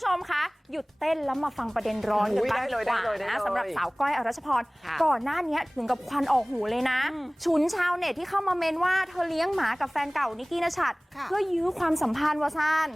ผู้ชมคะหยุดเต้นแล้วมาฟังประเด็นร้อนกันอุ๊ยบ้างได้เลยดีกว่าได้เลยได้นะเลยสำหรับสาวก้อยอรัชพรค่ะก่อนหน้านี้ถึงกับควันออกหูเลยนะ ฉุนชาวเน็ตที่เข้ามาเมนว่าเธอเลี้ยงหมากับแฟนเก่านิกกี้นชัดค่ะเพื่อยื้อความสัมพันธ์วาซัน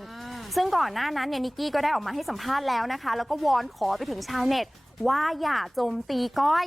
ซึ่งก่อนหน้านั้นเนี่ยนิกกี้ก็ได้ออกมาให้สัมภาษณ์แล้วนะคะ แล้วก็วอนขอไปถึงชาวเน็ต ว่าอย่าโจมตีก้อย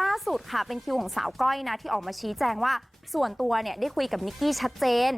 ล่าสุดค่ะเป็นคิวของสาวก้อยนะที่ออกมาชี้แจงว่าส่วนตัวเนี่ยได้คุยกับนิกกี้ชัดเจน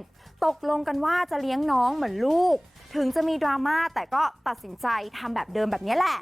ตกลงกันว่าจะเลี้ยงน้องเหมือนลูก ถึงจะมีดราม่าแต่ก็ตัดสินใจทำแบบเดิมแบบนี้แหละ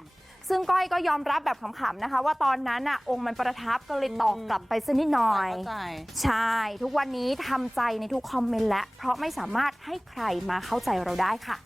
ซึ่งก้อยก็ยอมรับแบบขำๆนะคะ ว่าตอนนั้นน่ะองค์มันประทับก็เลยตอบกลับไปสักนิดหน่อยเข้าใจใช่ ทุกวันนี้ทำใจในทุกคอมเมนต์แล้วเพราะไม่สามารถให้ใครมาเข้าใจเราได้ค่ะ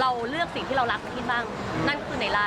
เราเลือกสิ่งที่เรารักที่บ้าง นั่นคือในลา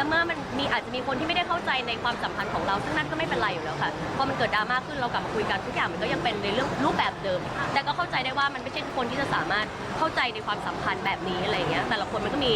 แล้วเมื่อมันมีอาจจะมีคนที่ไม่ได้เข้าใจในความสัมพันธ์ของเรา ซึ่งนั่นก็ไม่เป็นไรอยู่แล้วค่ะพอมันเกิดดราม่าขึ้นเรากลับมาคุยกันทุกอย่างมันก็ยังเป็นในเรื่องรูปแบบเดิม แต่ก็เข้าใจได้ว่ามันไม่ใช่ทุกคนที่จะสามารถเข้าใจในความสัมพันธ์แบบนี้อะไรเงี้ยแต่ละคนมันก็มี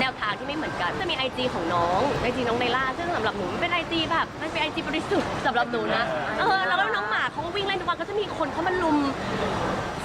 แนวทางที่ไม่เหมือนกันจะมีไอจีของน้องไอจีน้องในล่าซึ่งสำหรับหนูมันเป็นไอจีแบบมันเป็นไอจีบริสุทธิ์สำหรับหนูนะเออแล้วก็น้องหมาเขาก็วิ่งเล่นทุกวันก็จะมีคนเขามาลุม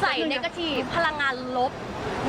ใส่ในกทีพลังงานลบ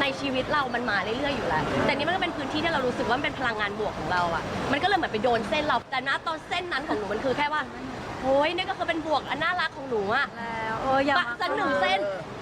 ในชีวิตเรามันมาเรื่อยๆอยู่แล้ว แต่นี่มันก็เป็นพื้นที่ที่เรารู้สึกว่ามันเป็นพลังงานบวกของเราอะ มันก็เลยเหมือนไปโดนเส้นเรา แต่ณตอนเส้นนั้นของหนูมันคือแค่ว่าโอ้ยนี่ก็คือเป็นบวกอันน่ารักของหนูอะแล้วเอออย่าปะสักหนึ่งเส้น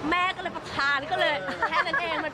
แม่ก็เลยประทานก็เลยแค่นั้นเองมัน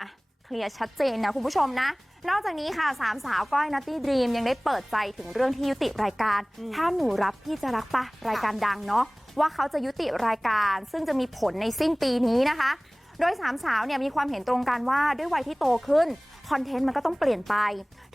อะเคลียร์ชัดเจนนะคุณผู้ชมนะ นอกจากนี้ค่ะสามสาวก้อยนัตตี้ดรีมยังได้เปิดใจถึงเรื่องที่ยุติรายการ ถ้าหนูรับพี่จะรักปะรายการดังเนาะว่าเขาจะยุติรายการซึ่งจะมีผลในสิ้นปีนี้นะคะ โดยสามสาวเนี่ยมีความเห็นตรงกันว่าด้วยวัยที่โตขึ้นคอนเทนต์มันก็ต้องเปลี่ยนไป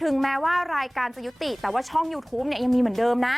ถึงแม้ว่ารายการจะยุติ แต่ว่าช่อง YouTube เนี่ยยังมีเหมือนเดิมนะ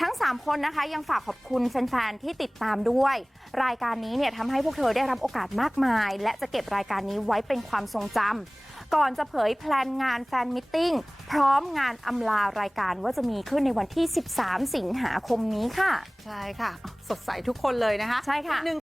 ทั้ง 3 คนนะคะยังฝากขอบคุณแฟน ๆ ที่ติดตามด้วย รายการนี้เนี่ยทำให้พวกเธอได้รับโอกาสมากมาย และจะเก็บรายการนี้ไว้เป็นความทรงจำก่อนจะเผยแพลนงานแฟนมิทติ้งพร้อมงานอำลารายการว่าจะมีขึ้นในวันที่ 13 สิงหาคมนี้ค่ะ ใช่ค่ะ สดใสทุกคนเลยนะคะใช่ค่ะอีกหนึ่ง